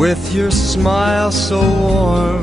with your smile so warm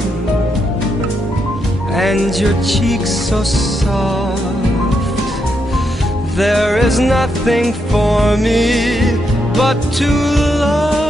and your cheeks so soft. There is nothing for me but to love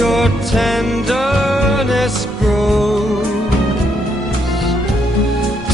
your tenderness grows,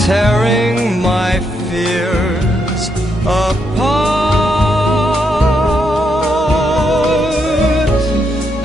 tearing my fears apart.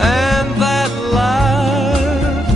And that laugh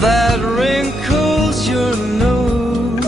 that wrinkles your nose,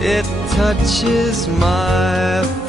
it touches my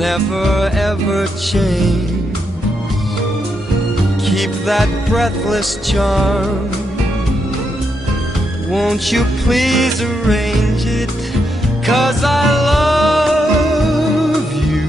never ever change. Keep that breathless charm. Won't you please arrange it? Cause I love you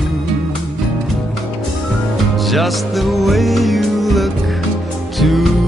just the way you look tonight.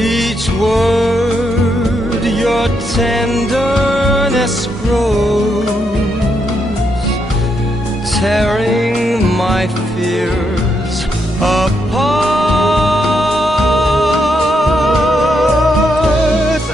Each word, your tenderness grows, tearing my fears apart.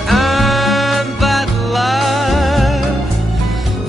And that laugh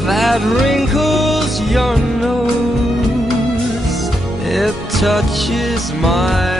that wrinkles your nose, it touches my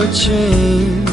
never change.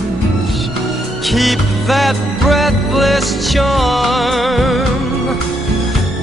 Keep that breathless charm.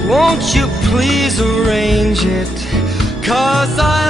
Won't you please arrange it? Cause I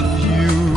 love you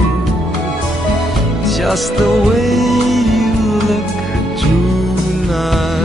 just the way you look tonight.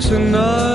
tonight.